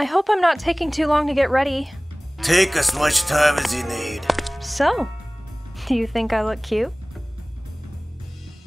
I hope I'm not taking too long to get ready. Take as much time as you need. So, do you think I look cute?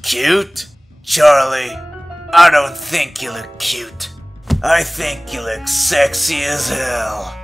Cute? Charlie, I don't think you look cute. I think you look sexy as hell.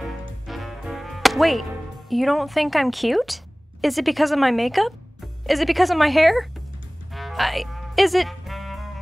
Wait, you don't think I'm cute? Is it because of my makeup? Is it because of my hair? I. Is it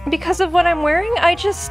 because of what I'm wearing? I just.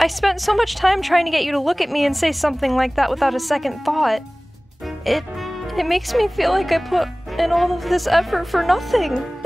I spent so much time trying to get you to look at me and say something like that without a second thought. It it makes me feel like I put in all of this effort for nothing.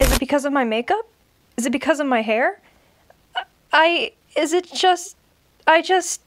Is it because of my makeup? Is it because of my hair? I is it just I just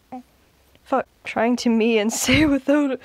fuck trying to me and say without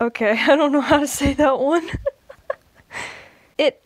Okay, I don't know how to say that one. it.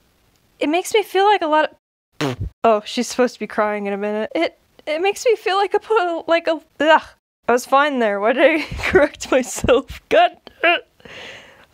It makes me feel like a lot of. Oh, she's supposed to be crying in a minute. It. It makes me feel like a like a. Ugh. I was fine there. Why did I correct myself? God. Uh,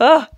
ugh.